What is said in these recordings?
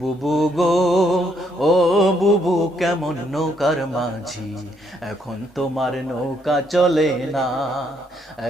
বুবু গো, ও বুবু, কেমন নৌকার মাঝি? এখন তোমার নৌকা চলে না,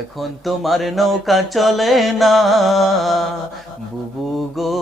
এখন তোমার নৌকা চলে না। বুবু গো,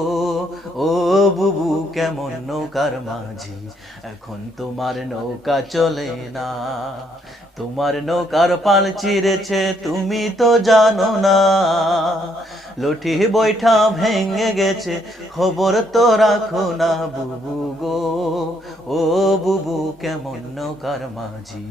ও বুবু, কেমন নৌকার মাঝি? এখন তোমার নৌকা চলে না, তোমার নৌকার পাল চিরেছে, তুমি তো জানো না। লঠি বৈঠা ভেঙে গেছে, খবর তো রাখো না বুবু গো। ও বুবু, কেমন নৌকার মাঝি,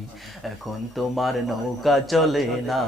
এখন তোমার নৌকা চলে না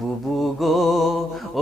বুবু গো।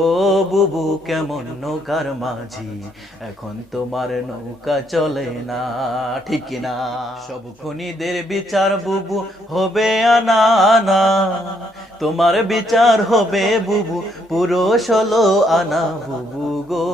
ও বুবু, কেমন নৌকার মাঝি, এখন তোমার নৌকা চলে না, ঠিক না সব খনিদের বিচার বুবু, হবে আনা আনা। তোমার বিচার হবে বুবু পুরো ষোলো আনা বুবু গো।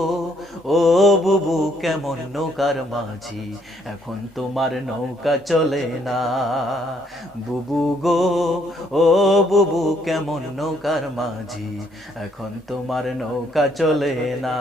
ও বুবু, কেমন নৌকার মাঝি, এখন তোমার নৌকা চলে না। বুবু গো, ও বুবু, কেমন নৌকার মাঝি, এখন তোমার নৌকা চলে না।